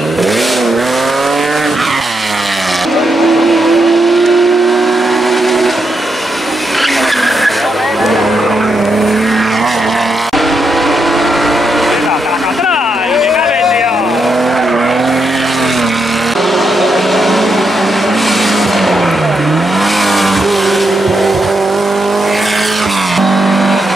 Thank.